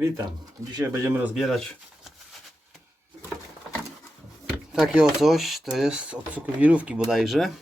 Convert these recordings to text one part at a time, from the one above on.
Witam. Dzisiaj będziemy rozbierać takie o coś. To jest od sokowirówki bodajże.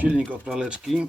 Silnik od praleczki.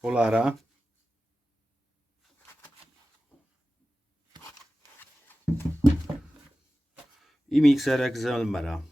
Polara. I mikserek z Elmera.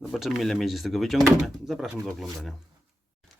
Zobaczymy ile miedzi z tego wyciągniemy. Zapraszam do oglądania.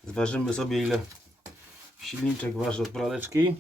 Zważymy sobie ile silniczek waży od praleczki.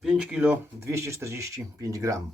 Pięć kilo dwieście czterdzieści pięć gram.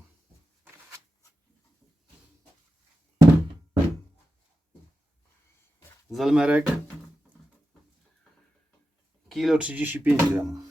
Zalmerek kilo 35 gram.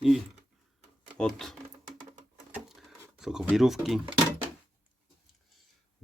I od sokowirówki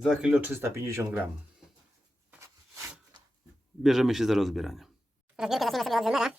za kilo 350 gram. Bierzemy się za rozbieranie. Rozbiórkę zaczniemy sobie od.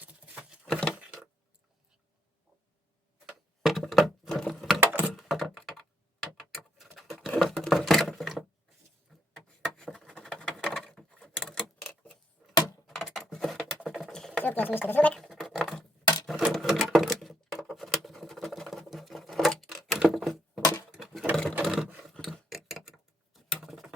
Śrubki oczywiście do śrubek.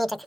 виток.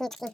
Łączniczki.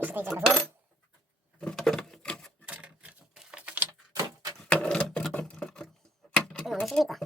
Jeszcze idzie rozłącz. I mamy silnika.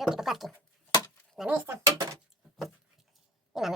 Śrubki pokładki na miejsce.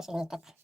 I mamy silniczek.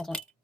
entendu.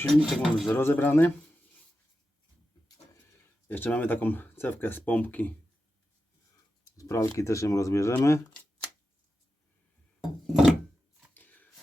Silniczek mamy rozebrany. Jeszcze mamy taką cewkę z pompki. Z pralki też ją rozbierzemy.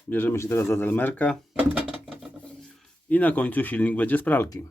Bierzemy się teraz za delmerka. I na końcu silnik będzie z pralki.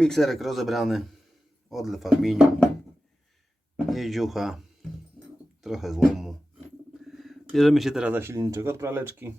Mikserek rozebrany, odlew aluminium, jeździucha, trochę złomu. Bierzemy się teraz za silniczek od praleczki.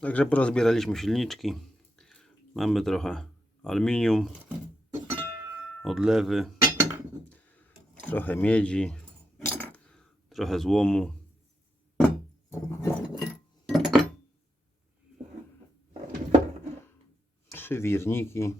Także porozbieraliśmy silniczki. Mamy trochę aluminium, odlewy, trochę miedzi, trochę złomu. Trzy wirniki.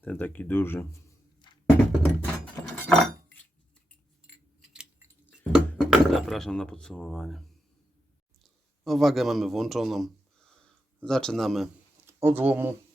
Ten taki duży. Zapraszam na podsumowanie. Uwagę mamy włączoną. Zaczynamy od złomu.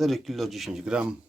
Cztery kilo 10 gram.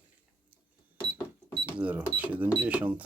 0,70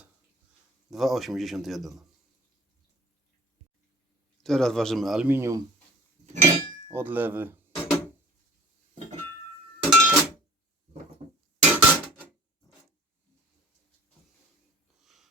2,81 Teraz ważymy aluminium. Odlewy.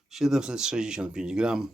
siedemset sześćdziesiąt pięć gram.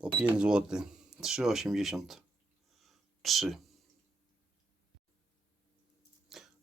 Po 5 zł 3,83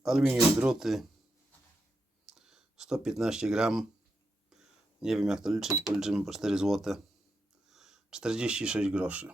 aluminium druty 115 gram. Nie wiem jak to liczyć, policzymy po 4 zł. 46 groszy.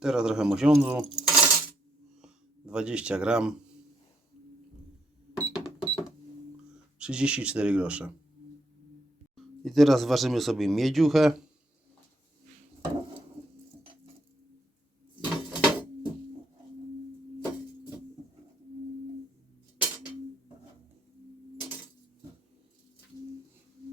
Teraz trochę mosiądzu. 20 gram. 34 grosze. I teraz ważymy sobie miedziuchę.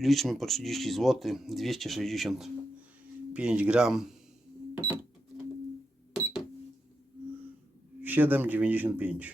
Liczmy po 30 zł, 265 gram. 7,95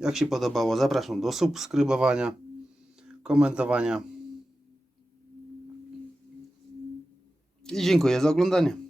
Jak się podobało, zapraszam do subskrybowania, komentowania i dziękuję za oglądanie.